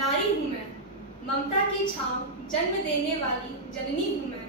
नारी हूँ मैं। ममता की छांव जन्म देने वाली जननी हूँ मैं।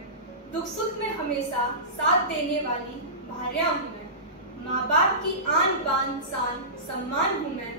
दुख सुख में हमेशा साथ देने वाली भार्या हूँ मैं। माँ बाप की आन बान शान सम्मान हूँ मैं।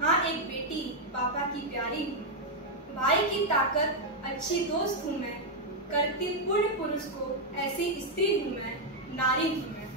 हाँ एक बेटी, पापा की प्यारी हूँ भाई की ताकत, अच्छी दोस्त हूँ मैं। करती पूर्ण पुरुष को ऐसी स्त्री हूँ मैं, नारी हूँ मैं।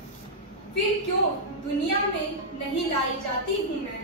फिर क्यों दुनिया में नहीं लाई जाती हूँ मैं?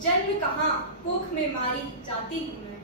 जन्म कहाँ, कोख में मारी जाती हूँ मैं।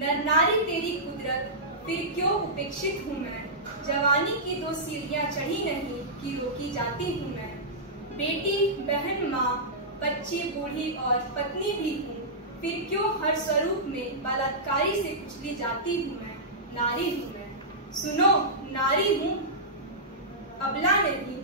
नर नारी तेरी कुदरत, फिर क्यों उपेक्षित हूँ मैं? जवानी की दो सीढ़ियाँ चढ़ी नहीं कि रोकी जाती हूँ मैं। बेटी, बहन, माँ, बच्ची, बूढ़ी और पत्नी भी हूँ। फिर क्यों हर स्वरूप में बलात्कारी से कुचली जाती हूँ मैं? नारी हूँ मैं। सुनो, नारी हूँ, अबला नहीं,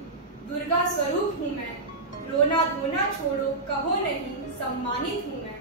दुर्गा स्वरूप हूँ रोना धोना छोड़ो, कहो नहीं, सम्मानित हूँ मैं।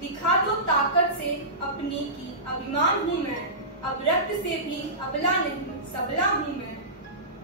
दिखा दो ताकत से अपनी की, अभिमान हूँ मैं। अब रक्त से भी अबला नहीं, सबला हूँ मैं।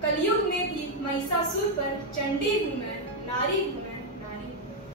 कलयुग में भी महिषासुर पर चंडी हूँ मैं, नारी